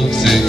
você.